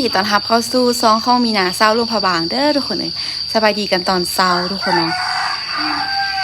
ดีต้อนรับเข้าสู่ซองข้องมีนาเศร้าลุงพบางเด้อทุกคนเลยสบายดีกันตอนเช้าทุกคนเนาะ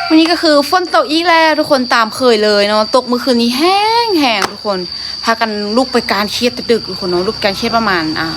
วันนี้ก็คือฝนตกอีกแล้วทุกคนตามเคยเลยเนาะตกเมื่อคืนนี้แห้งแห้งทุกคนพากันลุกไปการเครียดตดึกทุกคนเนาะลุกการเครียดประมาณอ่า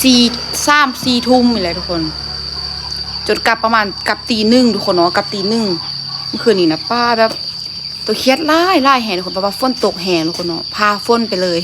สี่สามสี่ทุ่มนี่แหละทุกคน จนกลับประมาณกลับตีหนึ่งทุกคนเนาะกลับตีหนึ่งเมื่อคืนนี้นะป้าแบบตัวเครียดไล่ไล่แหงทุกคนเพราะว่าฝนตกแหงทุกคนเนาะพาฝนไปเลย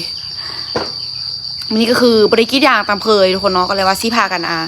วันนี้ก็คือบริกิจยางตามเคยทุกคนเนาะก็เลยว่าซีพากันอะ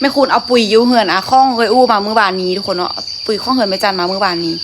ไม่คุณเอาปุ๋ยยูเหินอะข้องเคยอู้มาเมื่อบานนี้ทุกคนเนาะปุ๋ยข้องเหินไม่จันมาเมื่อบานนี้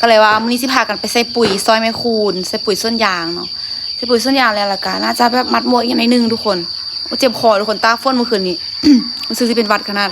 ก็เลยว่ามื้อนี้สิพากันไปใส่ปุ๋ยซอยแม่คูณใส่ปุ๋ยส้นยางเนาะใส่ปุ๋ยส้นยางแล้วละกันน่าจะแบบมัดมวยอย่างในหนึ่งทุกคนเจ็บคอทุกคนตาฝนเมื่อคืนนี้รู้สึกที่เป็นวัดขนาด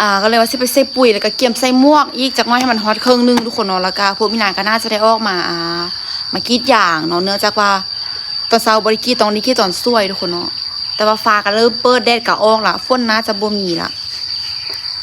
อ่าก็เลยว่าสิไปใส่ปุ๋ยแล้วก็เกี่ยมใส่มวกอีกจากน้อยให้มันฮอตเครื่องนึงทุกคนเนาะแล้วก็พวกพี่นางก็น่าจะได้ออกมาอ่ามากีดยางเนาะเนื่องจากว่า ตอนเช้าบริกี้ตอนนี้กีตอนสวยทุกคนเนาะแต่ว่าฟ้าก็เริ่มเปิดแดดก็ออกละฝนน่าจะบ่มีละ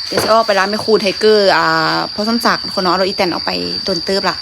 เดี๋ยวจะออกไปร้านแม่คูณไทเกอร์อ่าพอสมศักดิ์ทุกคนเนาะเอารถอีแตนออกไปโดนเติบละ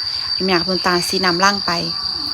มีอยากพนตาลสีน้ำล่างไป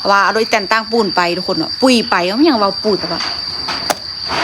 ว่าเอารถอีแตนตั้งปูนไปทุกคนเนาะปุยไปก็ไม่ยังเบาปูนแต่ว่า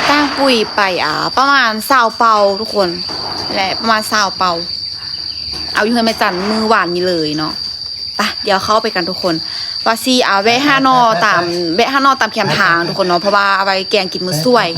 ตั้งปุยไปอ่า ประมาณสาวเปาทุกคน และประมาณสาวเปา เอาอยู่เฮือนแม่จันมือหวานนี่เลยเนาะไปเดี๋ยวเข้าไปกันทุกคน ว่าซีอาแวะห้านอตามแวะห้านอตามแคมทางทุกคนเนาะเพราะว่าเอาไว้แกงกินมื้อสวย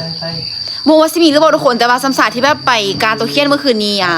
โมว่าสิมีหรือเปล่าทุกคนแต่ว่าสำสาที่แบบไปการตัวเคียนเมื่อคืนนี้อะ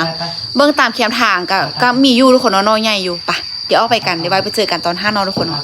เบิ่งตามแคมทางก็ก็มีอยู่ทุกคนเนาะนอใหญ่อยู่ไปะเดี๋ยวเอาไปกันเดี๋ยวไว้ไปเจอกันตอนห้านอทุกคนเนาะ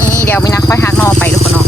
นี่เดี๋ยวมีนักค่อยหักนอไปทุกคนเนาะ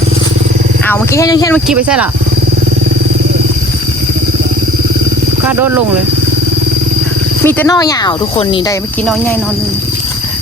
เอาเมื่อกี้ให้ยังเคียนเมื่อกี้ไปใช่เหรอก็โดนลงเลย มีแต่นอยาวทุกคนนี่ได้เมื่อกี้นอใหญ่นอนง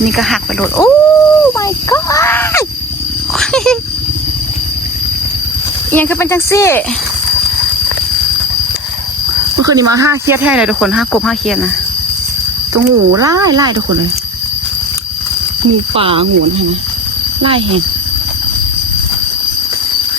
นี่ก็หักไปโดนโอ้ my god อิห ยังคือเป็นจังซี่เมื่อคืนนี้มาห้าเครียดแท้เลยทุกคนห้ากบห้าเครียดนะตัวหูไล่ไล่ทุกคนเลยงูป่างูนะเห็นไหมไล่แหง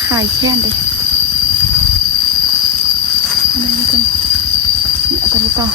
ขายแค่นเลยอะไรกันเอาตัวนี้ต่อ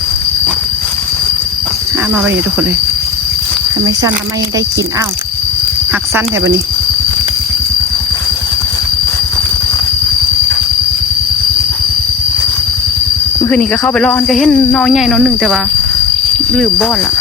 หามาไปนี่ทุกคนเลยทำไมสั้นทำไมได้กินอ้าวหักสั้นแถบนี้ มื่อคืนนี้ก็เข้าไปรอกันก็เห็นนอนใหญ่นอนหนึ่งแต่ว่าลืมบอนละ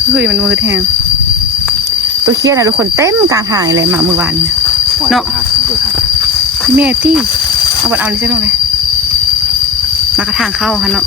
เมื่อคืนมันมือแทง ตัวเครียดนะทุกคนเต็มกลางหายเลยหมาเมื่อวานเนี่ยเนาะพี่แม่ที่เอาบัตรเอานี่ใช่ไหมเลยมากระทางเข้าฮะเนาะ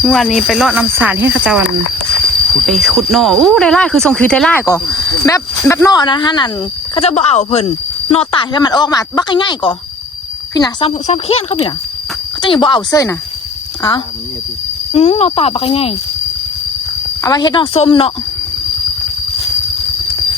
เมื่อวานนี้ไปรอดน้ำสารให้ข้าเจ้าวันไปขุดหน่ออู้ได้ไล่คือทรงคือได้ไล่ก่อแบบแบบหน่อนะฮะนั่นเขาจะบ่เอาเพิ่นหน่อตายแล้วมันออกมา บักง่ายๆก่อพี่นะซ้ำซ้ำเคียนเขาพี่นะ เขาจะอยู่บ่เอาเซ้ยนะอ๋ออืมหน่อตายบักง่ายเอาไว้เฮ็ดหน่อส้มเนาะ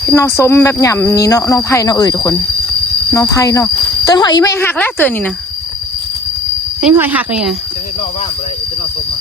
เฮ็ดหน่อส้มแบบหย่ำนี้เนาะหน่อไผ่เนาะเอ่ยทุกคนหน่อไผ่เนาะต้นหอยอีไม่หักแล้วเจอนี่นะเห็นหอยหักนี่นะจะเห็นนอกบ้านอะไรจะนอกส้มอะ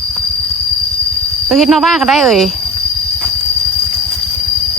เออเฮ็ดหน่อบ้านก็ได้เอ่ย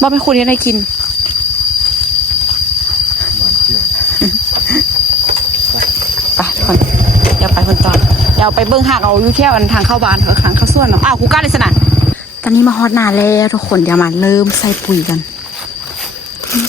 บ่เป็นคุณยังได้กิน หวานเชื่อ ไปทุกคนเดี๋ยว ไปคนต่อเดี๋ยวไปเบิ้งหากเอาอยู่แค่วันทางเข้าบ้านเถอะทางเข้าส่วนเนาะอ้าวกูกล้าเลยสนั่นตอนนี้มาฮอตหนาแล้วทุกคนเดี๋ยวมาเริ่มใส่ปุ๋ยกัน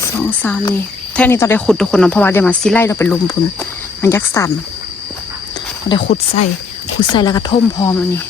สองสามนี่แท่นี้ตองได้ขุดทุกคนเนาะเพราะว่าเดี๋ยวมาซิไล่เราไปลุมพุ่นมันยักษ์สั่นต้องได้ขุดใส่ขุดใส่แล้วก็ท่มพร้อมอันนี้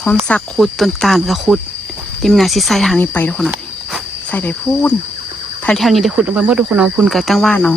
พร้อมสักขุดต้นตาลก็ขุดดิมนาซิใส่ทางนี้ไปทุกคนเนาะใส่ไปพูนทางแถวนี้ได้ขุดลงไปหมดทุกคนเนาะพุ่นกับจังว่านเนาะ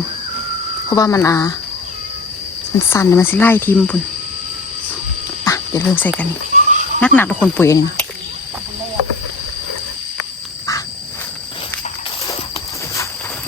เพราะว่ามันอ่า มันสั่นมันสิไล่ทิมพุ่นอะเดี๋ยวเริ่มใส่กันนักหนักเป็นคนปุ๋ยอันนี้นะ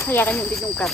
พยากันอยู่ติดนุ่งกับ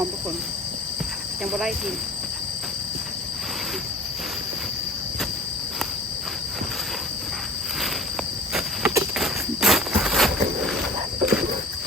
อมทุกคน ยังบ่ได้กิน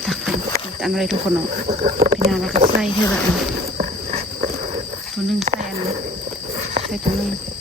ตักเป็นตักอะไรทุกคนเนาะพี่นาแล้วก็ใส่เท่าไหร่ตัวหนึ่งใส่อันใส่ตัวหนึ่ง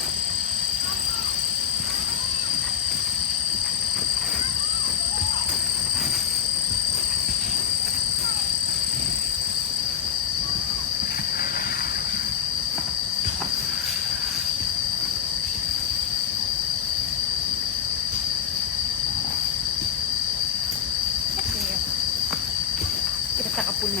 จะตักกระปุนไหม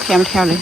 แถมแถวเลย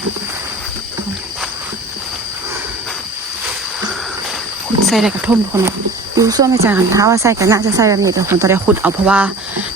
ขุดใส่อะไรกระท่อมทุกคนเนาะอยูส่วนไม่จางถ้าว่าใส่กันน่าจะใส่แบบนี้แต่คนตอนแรกขุดเอาเพราะว่า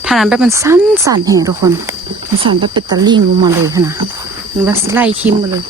ทานั้นแบบมันสั้นสั่นแห่งทุกคนมันสั่นแบบเป็นตะลิ่งลงมาเลยขนาดมันแบบไล่ทิมมาเลย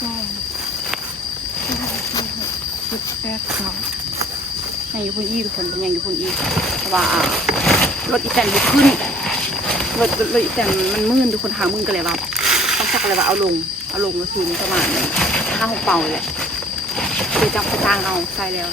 สองห้าสี่หกเจ็ด แปดเก้ายังอยู่พุ่นอีทุกคนเป็นยังอยู่พุ่นอีเพราะว่ารถอีแตนบุขึ้นรถรถอีแตนมันมืนทุกคนหามืนกันเลยว่าต้องสักอะไรว่าเอาลงเอาลงมาคืนประมาณห้าหกเป่าเลยแหละเดี๋ยวจับไปจ้างเอาใส่แล้ว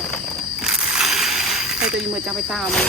ใส่ตัวนี้มือจับไปจ้างเอามัน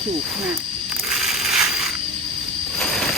ผิวขนาด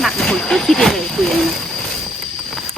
หนักคนก็คิดยังไงคุยเองนะ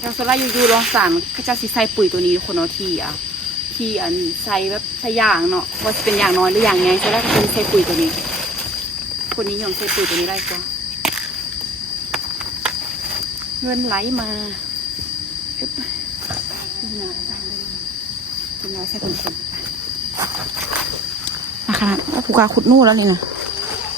แล้วโซล่ายูยูลองสารก็จะสิใส่ปุ๋ยตัวนี้ทุกคนเนาะที่อะที่อันใส่แบบใส่ยางเนาะว่าจะเป็นยางน้อยหรืออย่างไงโซล่าก็จะใส่ปุ๋ยตัวนี้ คนนี้ยอมใส่ปุ๋ยตัวนี้ได้กว่าเงินไหลมาอึ๊บนี่นะอาจารย์เลยเป็นน้อยใส่คนคนมาขนาดว่าผูกาขุดนู่นแล้วนี่นะ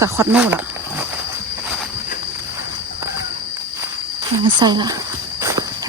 กาคอดนู่นละยังใส่ละ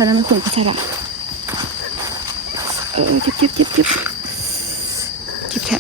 ถ้าเราไม่ควรก็ใส่ละเออจิบจิบจิบจิบจิบแค่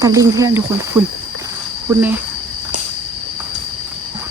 ตะลิงเพื่อนทุกคนคุณ คุณแม่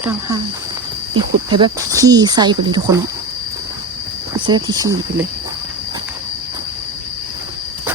ร่างห้างนี่ขุดไปแบบขี้ใส่ไปเลยทุกคนเนาะขุดใส่แบบขี้ไปเลย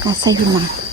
มาใส่ขึ้นมา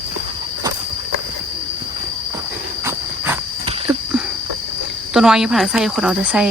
ตัวน้อยยังผ่านใส่คนเอาจะใส่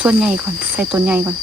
ส่วนใหญ่ก่อน ใส่ตัวใหญ่ก่อน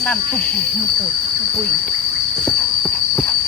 แค่นั้นปุ๋ยปุ๋ยปุ๋ย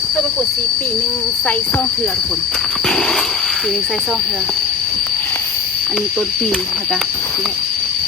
เพื่อมาขวดสีปีหนึ่งใส่ซองเถื่อทุกคนปีหนึ่งใส่ซองเถื่ออันนี้ต้นปีนะจ๊ะเนี่ย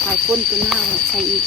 ปลายก้นตัวหน้าใส่อีก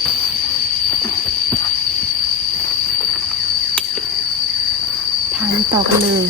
ทานต่อกันเลย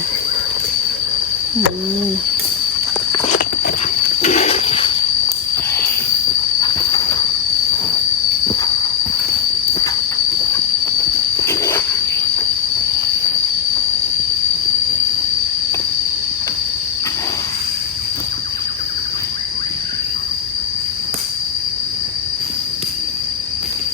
นี่ เ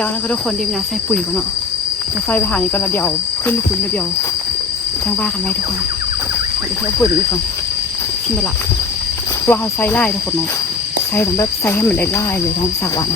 ดี๋ยวนะก็ทุกคนดี๋ยวนะใส่ปุ๋ยก่อนเนาะจะใส่ไปหานี่ก่อนแล้วเดี๋ยวขึ้นลูกคุณแล้วเดี๋ยวจ้งว่ากันไหมทุกคนเดี๋ยวเราปุ๋ยอีกก่อนที่ไม่ลับว่าเขาใส่ไล่ทุกคนเนาะใส่แบบใส่ให้มันได้ไล่เลยท้องสาวอะน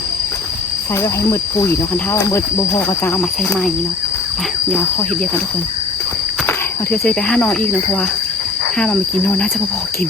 ใส่แบบให้มืดปุ๋ยเนาะคันถ้าว่ามืดโบพอก็จะเอามาใส่ใหม่เนาะไปเดี๋ยวข้อเห็ดเดียวกันทุกคนเราเทือจะไปห้านอนอีกเนาะเพราะว่าห้ามันไม่กินนอนน่าจะพอกิน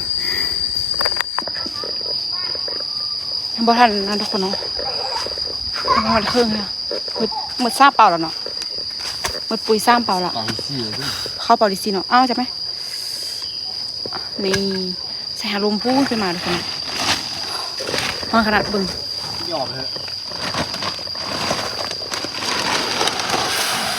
ยังบ่ทันนะทุกคนเนาะ ประมาณครึ่งค่ะมืดมืดซ่าเปล่าแล้วเนาะมืดปุยซ่ามเปล่าละปากซี่ด้วยเข้าเปล่าดิซีเนาะอ้าวจะไหมนี่ใส่หาลมพุ่งขึ้นมาทุกคนมาขนาดเบึงยอมเลย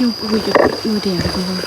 ยูอุ้ยหยุดมือแดงทุกคน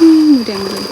อืมมือแดงเลย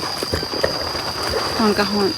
หอนกะหอน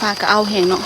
ปลากะเอาแหงเนาะ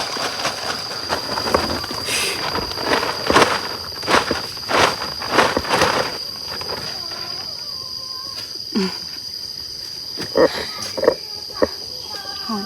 หอน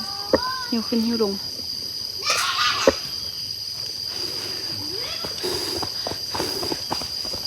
หิวขึ้นหิวลง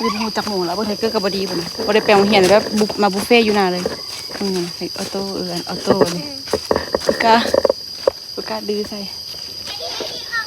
รีบหูจักหมูแล้วบ่ไทเกอร์กับบดีบ่นะบ่ได้แปลงเหียนแล้วบุกมาบุฟเฟ่ต์อยู่หน้าเลยอืมใส่ออโต้เออออโต้เลยปากกาปากกาดื้อใส่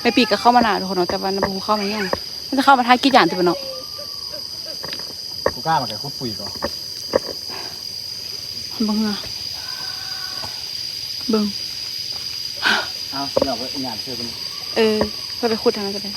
ไปปีกก็เข้ามาหนาทุกคนเนาะแต่วันบูเข้ามายังมันจะเข้ามาทายกี่อย่างติบ่เนาะกูกล้ามาแกคุดปุ๋ยก่อนเบิ่งอะ เบิ่งเอาเดี๋ยวไปงานเชื่อกันเออเพื่อไปขุดทางนั้นก็ได้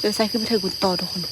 เดี๋ยวใส่ขึ้นไปเถอะกุญต่อทุกคน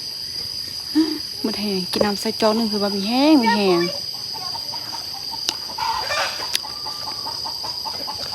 มันแห้งกินน้ำใส่จอกหนึงคือว่ามีแห้งมีแห้ง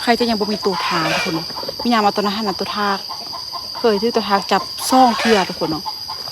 ใครจะยังบ่มีตัวทางทุกคนเนาะมีนามาตัวนั้นหันนะตัวทากเคยซื้อตัวทากจับซ่องเทือทุกคนเนาะ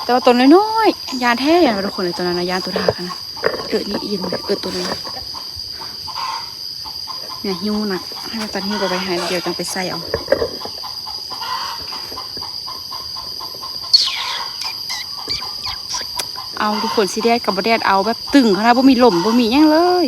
แต่ว่าตัวน้อยๆยานแท้ยานทุกคนเลยตัวนั้นนะยานตัวทากอะนะเกิดนี่อินเกิดตัวนี้ เนี่ยหิ้วหนักให้มันหิ้วไปให้เดียวจังไปใส่เอาเอาทุกคนสิแดดกับบแดดเอาแบบตึงขนาดบ่มีลมบ่มีหยังเลย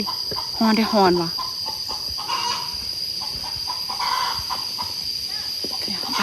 ฮอนได้ฮอนวะไป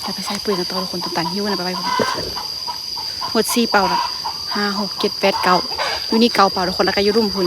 ไปไปใส่ปุ๋ยกันต่อทุกคนตันๆหิ้วนะไปไปผมหมดสี่เป่าละห้าหกเจ็ดแปดเก้าอยู่นี่เก้าเป่าทุกคนแล้วก็อยู่รุ่มพุ่น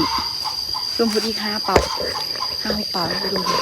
รุ่มพุ่นอีกห้าเป่า ห้าเป่าอยู่รุ่มพุ่น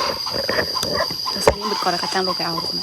จะใส่นี่หมดก่อนแล้วก็จ้างลงไปเอาทุกคน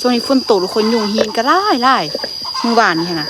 ช่วงนี้ฝนตกทุกคนยุงฮีนก็ไล่ไล่เมื่อวานนี่นะ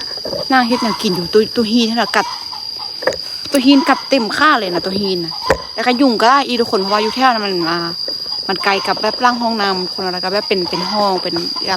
นางเฮ็ดแนวกินอยู่ตัวตัวฮีนนี่แหละกัด ตัวฮีนกัดเต็มค่าเลยนะตัวฮีนนะแล้วก็ยุงก็ได้อีทุกคนเพราะว่าอยู่แถวนั้นมันอ่ามันไกลกับแบบร่างห้องน้ำคนอะไรก็แบบเป็นเป็นห้องเป็น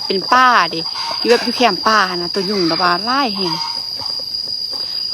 เป็นป้าดิอยู่แบบอยู่แคมป์ป้านะตัวยุงระบาดไล่เห็น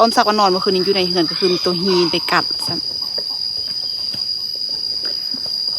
ตอนสักวันนอนเมื่อคืนนี้อยู่ในเหือนก็คือมีตัวฮีนไปกัดซะ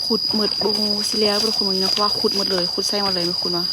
ขุดหมดบูสิแล้วทุกคนมึงนะเพราะว่าขุดหมดเลยขุดใส่หมดเลยไม่คุณวะ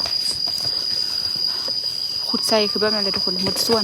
ขุดใส่คือแบบนั้นเลยทุกคนหมดส่วน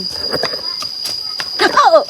เอ้อ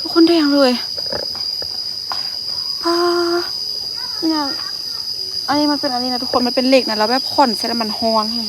ทุกคนแดงเลยอ่านี่นะ อันนี้มันเป็นอันนี้นะทุกคนมันเป็นเหล็กนะแล้วแบบผ่อนเสร็จแล้วมันฮอนให้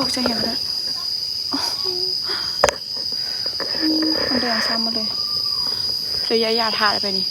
ตกใจเห็นแล้วมันแดงซ้ำมาเลยเดี๋ยวยายาทาอะไรไปนี่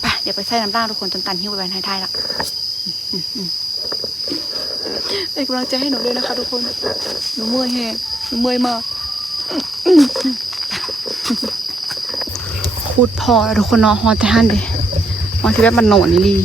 ไปเดี๋ยวไปใส่น้ำล่างทุกคนจนตันหิ้วไปให้ท้ายละเป็นกำลังใจให้หนูด้วยนะคะทุกคน หนูเมื่อยแฮงหนูเมื่อยมากคูดพอแล้วทุกคนนาะฮอนแต่หันเลยมองที่แบบมันโหนนนี่ลี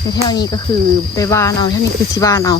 แถวนี้ก็คือไปบ้านเอาแถวนี้คือที่บ้านเอา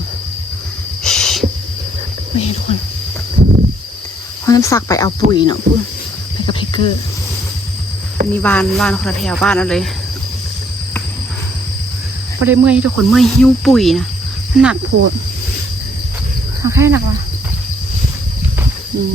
ไม่เห็นทุกคนเพราะน้ำสักไปเอาปุ๋ยเนาะพูดไปกับเพกเกอร์อันนี้บ้านบ้านคนละแถวบ้านเอาเลยพอได้เมื่อยทุกคนเมื่อยหิ้วปุ๋ยนะหนักโพดเอาแค่หนักวะนี่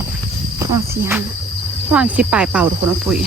ประมาณสี่ห้าประมาณสิบปลายเป่าทุกคนเอาปุ๋ย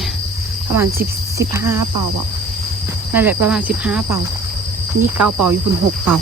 ประมาณสิบสิบห้าเป่าเปล่านั่นแหละประมาณสิบห้าเป่า นี่เกาเป่าอยู่คุณหกเป่า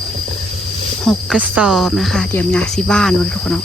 หกกระสอบนะคะ เดี๋ยวมีนาซีบ้านไว้ทุกคนเนาะ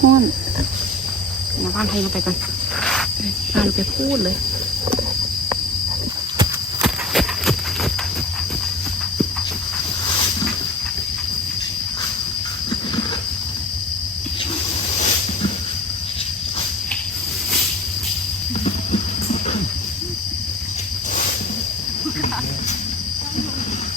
ห้อนมาบ้านไทยลงไปก่อนบ้านลงไปพูดเลย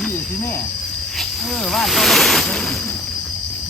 นี่สิแม่เออบ้านต้อง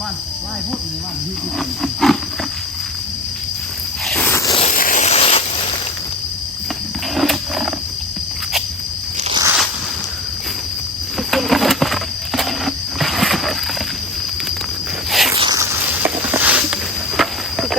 บ้านไหว้พูดนี่บ้านที่ที่ แล้ว ก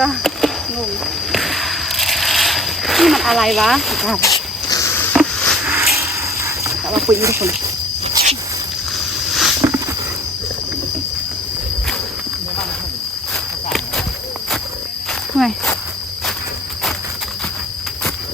็งงนี่มันอะไรวะเอามาคุยทุกคนทำไม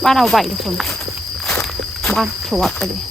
บ้านเอาใบทุกคน บ้านสวัสดไปเลย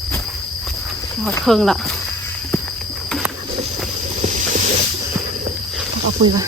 สวัสดเคิงละเอาคุยกัน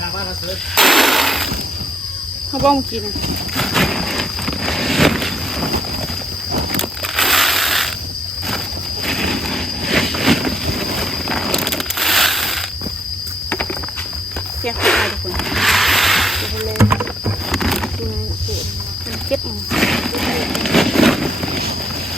ทางบ้านเราเสิร์ชเขาบอกเมื่อกี้นะเสียงคุยมาทุกคนดูเลยดูเลยดูมันเก็บมัน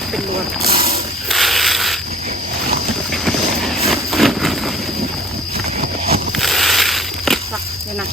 เป็นรวดฟัก เดี๋ยวนะ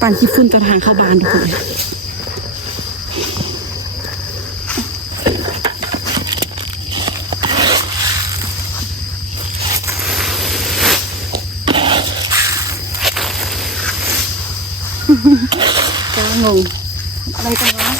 ปั่นขี้ฝุ่นตอนทางเข้าบ้านทุกคนจ้างงอะไรกันวะ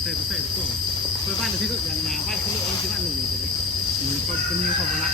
เสร็จเสร็จส่งเปิดบ้านที่ก็อย่างนาบ้านเขาเรียกว่าที่บ้านหนึ่งเลยมีความเป็นมีความรัก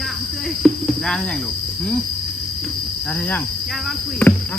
ย่างเลย ย่านให้ยังลูกหืมย่านให้ยัง ย่างบ้านคุย ย่าน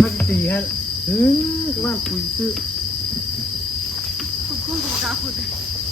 เขาจะตีให้หืมคือบ้านคุยซื้อคุณคุณกับกาคุณ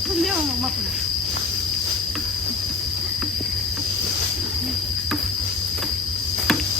มันเรียกมากมากเลย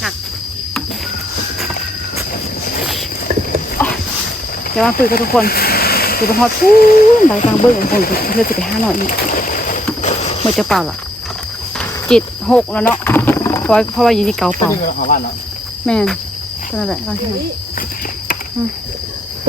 หักเดี๋ยวมาคุยกันทุกคนเดี๋ยวไปฮอดพูนไปกลางเบิ้งของคนเพื่อจะไปห้าหน่อยนี่เมื่อจะเปล่าล่ะเจ็ดหกแล้วเนาะเพราะว่าเพราะว่าอยู่ที่เกาตอเปล่านี้เราหาบ้านแล้วแม่นก็ นั่นแหละบางทีนะอืม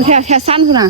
แค่แค่สั้นพุ่นน่ะ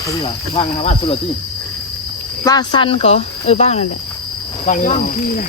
เขาดีกว่าว่างหาบ้านสุดเลยที่ว่างสั้นก็เออว่างนั่นแหละว่างนี้ว่างที่นะ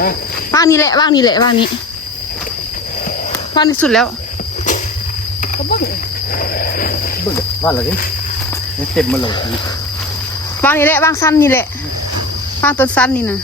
ฮะว่างนี้แหละว่างนี้แหละว่างนี้ว่างที่สุดแล้วก็เบิ่งเบิ่งบ้านอะไรนี่เต็มมาเลยว่างนี้แหละว่างสั้นนี่แหละว่างต้นสั้นนี่นะ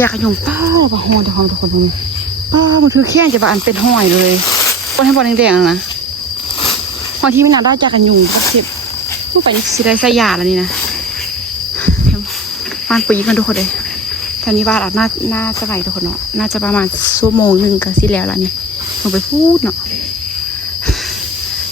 ยะขยงป้าปะหอเดี๋ยวหอมทุกคนตรงนี้ป้ามันคือแค่จะว่าอันเป็นห้อยเลยบนให้บอลแดงๆนะหอที่ไม่นานได้จากกันยุงก็เจ็บผู้ไปนี่สิได้สยาแล้วนี่นะบ้านปีกันทุกคนเลยตอนนี้บ้านอาจน่าน่าจะไหลทุกคนเนาะน่าจะประมาณชั่วโมงหนึ่งก็สิแล้วล่ะนี่ลงไปพูดเนาะ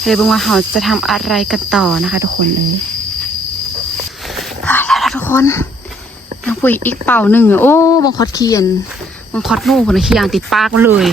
เลยบอกว่าเราจะทำอะไรกันต่อนะคะ ทุกคนเลยได้แล้วนะทุกคน ปุ๋ยอีกเป่าหนึ่งโอ้บังคอดเคียนบังคอดนู่นคนละเคียงติดปากมาเลย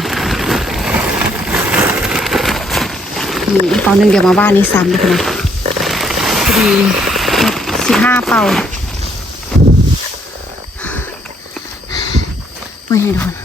นี่อีกเป่าหนึ่งเดี๋ยวมาบ้านนี้ซ้ำเลยนะพอดีสิบห้าเป่าไม่ให้ทุกคน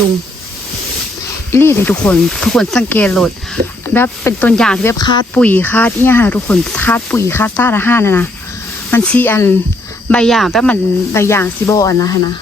ลุงอีหลีเลยทุกคน ทุกคนสังเกตโหลด แบบเป็นต้นอย่างที่แบบคาดปุ๋ยคาดเนี่ยค่ะทุกคนคาดปุ๋ยคาดซาดอาหารนะนะมันซีอันใบอย่างแบบมันใบอย่างซีโบอันนะฮะนะ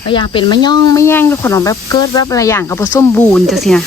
ใบอย่างเป็นมะย่องไม่แย่งทุกคนออกแบบเกิดแบบใบอย่างกับผสมบูรณ์จังสินะ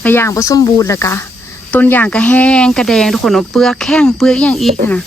ใบอย่างผสมบูรณ์แล้วก็ต้นอย่างก็แห้งกระแดงทุกคนเอาเปลือกแข้งเปลือกอย่างอีกนะ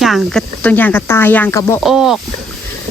อย่างก็ต้นอย่างก็ตายอย่างก็บ่ออก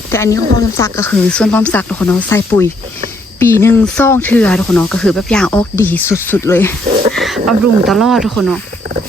แต่อันนี้ของพ่อลำซักก็คือ ส่วนพ่อลำซักทุกคนเนาใส่ปุ๋ย ปีหนึ่งซ่องเทือทุกคนเนาะก็คือแบบยางออกดีสุดๆเลยบำรุงตลอดทุกคนเนาะ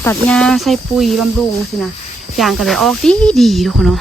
ตัดหญ้าใส่ปุ๋ยบำรุงสินะยางก็เลยออกดีดีทุกคนเนาะ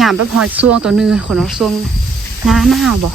ยางแบบหอยช่วงตัวนึงทุกคนเนาะช่วงหน้าหนาวบอก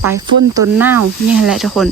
ไปลายฝนต้นหนาวนี่แหละทุกคน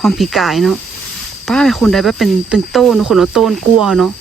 หอมผีกายเนาะป้าไปคนใดแบบเป็นเป็นโต้นทุกคนเนาะโต้นกลัวเนาะ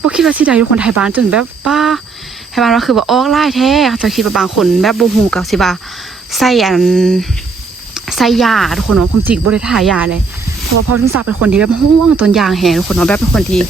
พวกคิดว่าสิใดทุกคนไทยบ้านจนแบบป้าไทยบ้านว่าคือว่าออกไล่แท้จะคิดว่าบางคนแบบบูฮูกับสิว่า ใส่อันใส่ยาทุกคนเนาะความจริงบริถ่ายาเลยเพราะว่าพ่อทุ่งศักดิ์เป็นคนที่แบบห่วงต้นยางแหงทุกคนเนาะแบบเป็นคนที่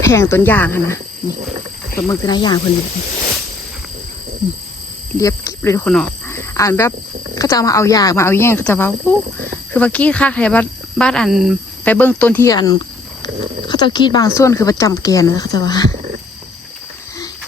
แพงต้นยางอะนะนี่คนมึงจะน่ายางคนนี้เรียบกิบเลยทุกคนเนาะอ่านแบบก็จะมาเอายามาเอาแย่งก็จะว่าอู้คือว่ากี้ค่าใครบ้านบ้านอันไปเบิ้องต้นที่อันเขาจะกรีดบางส่วนคือประจำแกนนะเขาจะว่า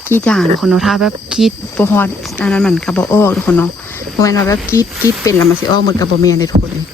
กีดอย่างคนเนาะถ้าแบบกีดโปฮอดอันนั้นมันกระบอกออกทุกคนเนาะเพราะว่าแบบกีดกีดเป็นแล้วมันสิออกเหมือนกระบอกเมียเลยทุกคนเลย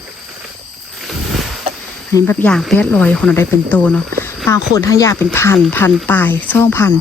อันนี้แบบอยางแปดร้อยคนเอาได้เป็นโตเนาะบางคนถ้าอยากเป็นพันพันปลายสองพัน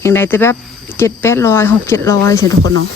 อย่างใดแต่แบบเจ็ดแปดร้อยหกเจ็ดร้อยเสียทุกคนเนาะ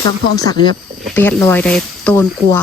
แล้วก็พอมสักเลยแบบแปดร้อยได้โตนกลัว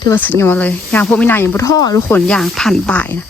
ถือว่าสุดยอดเลย อย่างพวกมินาอย่างบุท่อทุกคนอย่างพันปลายนะ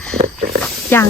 อย่าง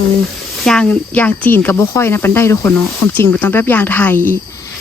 ย่างอย่างจีนกับบ่ค่อยนะเป็นได้ทุกคนเนาะความจริงเป็นต้องแบบอย่างไทย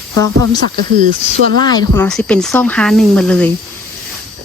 เพราะพร้อมสักก็คือส่วนไล่ทุกคนเนาะสิเป็นซ่องหาหนึ่งมาเลย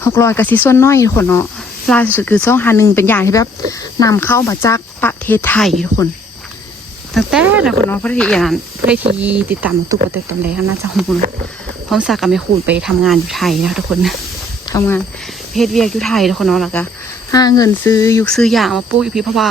หกร้อยกับสิส่วนน้อยทุกคนเนาะล่าสุดคือซ่องหาหนึ่งเป็นอย่างที่แบบนำเข้ามาจากประเทศไทยทุกคน ตั้งแต่ทุกคนเนาะประเทศอย่างนั้นประเทศที่ติดตามตุกประเทศตอนแรกน่าจะหูนะพร้อมสักกับแม่คูณไปทำงานอยู่ไทยนะทุกคน ทำงานเพศเวียกอยู่ไทยทุกคนเนาะแล้วก็หาเงินซื้อยุกซื้อยางมาปลูกอยู่พี่เพราะว่า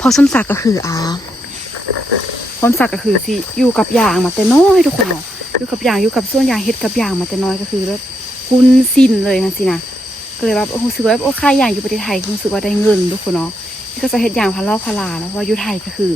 พอส้มสักก็คืออ่าส้มสักก็คือสิอยู่กับยางมาแต่น้อยทุกคนเนาะอยู่กับยางอยู่กับส่วนยางเฮ็ดกับยางมาแต่น้อยก็คือแบบคุ้นสิ้นเลยนะสินะก็เลยแบบโอ้รู้สึกว่าโอ้ค่ายยางอยู่ประเทศไทยรู้สึกว่าได้เงินทุกคนเนาะนี่ก็จะเฮ็ดยางพาลอกพลาแล้วเพราะว่าอยู่ไทยก็คือ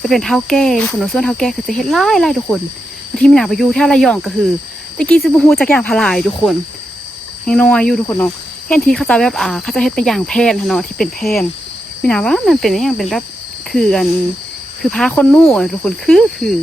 จะเป็นเท่าแก่ทุกคนเนาะส่วนเท่าแก่คือจะเฮ็ดไล่ไล่ทุกคนที่มีหนาไปอยู่แถวระยองก็คือตะกี้ซื้อบูฮูจากยางพลายทุกคน ยังน้อยอยู่ทุกคนเนาะเห็นทีเขาจะแบบอ่าเขาจะเฮ็ดเป็นยางแผ่นเนาะที่เป็นแผ่นมีนาว่ามันเป็นอย่างเป็นแบบคืออันคือผ้าคนนู่อะทุกคนคือคือ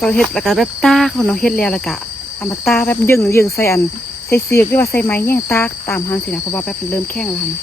ตอนเฮ็ดแล้วก็แบบตากคนเนาะเฮ็ดแล้วแล้วก็เอามาตากแบบยึงยึงใส่อันใส่เสียกหรือว่าใส่ไม้ย่งตากตามทางสินะเพราะว่าแบบมันเริ่มแข็งแล้วนะ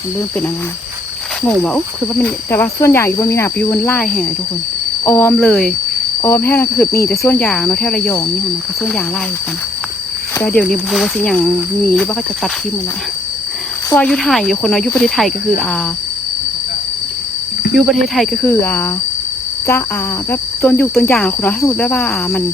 มันเริ่มเป็นอันนั้นงงว่าโอ้คือว่ามันแต่ว่าส่วนใหญ่อยู่บนมีนาไปอยู่บนไล่แห่ทุกคนออมเลยออมแค่นั้นก็คือมีแต่ส่วนยางเนาะแค่ระยองนี่ค่ะนะก็ส่วนยางไล่กัน แต่เดี๋ยวนี้บูว่าสิอย่างมีหรือว่าเขาจะตัดทิ้งหมดละเพราะว่าอยู่ไทยอยู่คนเนาะอยู่ประเทศไทยก็คือ อ่าอยู่ประเทศไทยก็คือ อ่าจะอ่าแบบต้นอยู่ต้นอย่างคนเนาะถ้าสมมติว่าอ่ามัน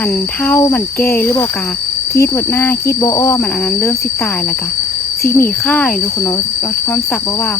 มันเท่ามันแก่หรือบอกกาคีดหมดหน้าคีดโบอ้อมันอันนั้นเริ่มสิตายแล้วกะซีมีค่ายทุกคนเนาะความสักบอกว่า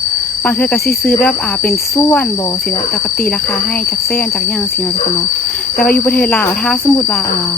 บางเธอก็สิซื้อแบบอ่าเป็นส่วนบอสิแล้วแต่ก็ตีราคาให้จากเส้นจากอย่างสิเนาะทุกคนเนาะแต่ว่าอยู่ประเทศลาวถ้าสมมติว่าอ่า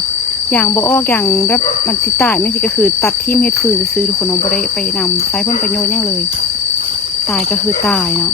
อย่างโบอ้ออย่างแบบมันสิตายไม่สิก็คือ ตัดที่เม็ดฟืนซื้อทุกคนเนาะบ่ได้ไปนำใช้ผลประโยชน์ยังเลย ตายก็คือตายเนาะ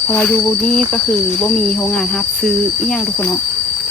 เพราะว่าอยู่นี่ก็คือบ่มีโรงงานรับซื้ออีหยังทุกคนเนาะ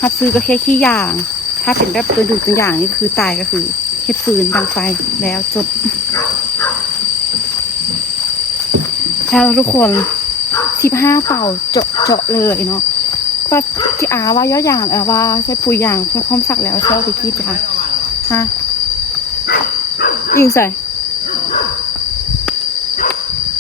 รับซื้อก็แค่ขี้ยาง ถ้าเป็นแบบตัวดูดตัวอย่างนี่คือตายก็คือเฮ็ดฟืนดังไฟแล้วจบแล้วทุกคนสิบห้าเป่าเจาะเจาะเลยเนาะ ก็ที่อาว่าย่ออย่างเออว่าใช้ปุ๋ยอย่างเพื่อพร้อมสักแล้วเช่าไปคิดจ้ะฮะยิงใส่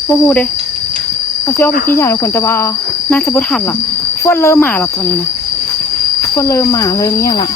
โมหูเด้เราซื้อเอาไปกินอย่างละคนแต่ว่าน่าจะบ่ทันล่ะฝนเริ่มมาแล้วตอนนี้นะฝนเริ่มมาเริ่มเนี่ยละ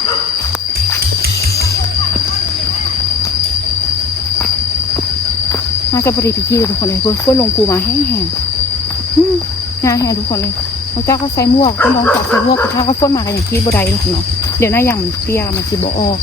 น่าจะบริพิธีทุกคนเลยเพิ่งฝนลงกูมาแห้งๆอืมงานแห้งทุกคนเลย น้องเจ้าก็ใส่หมวกก็น้องจับใส่หมวกถ้าก็ฝนมากันอย่างที่บไดทุกคนเนาะเดี๋ยวหน้าอย่างมันเปียมันสิบออก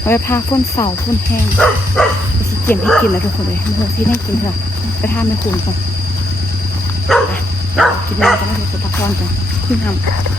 เราไปพาฝนเสาฝนแห้งไปสิเกียนให้กินแล้วทุกคนเลยมันหัวที่ให้กินเถอะไปทานไม่คุ้มก่อนกินน้ำกันแล้วเดี๋ยวจะพักผ่อนกันขึ้นทำ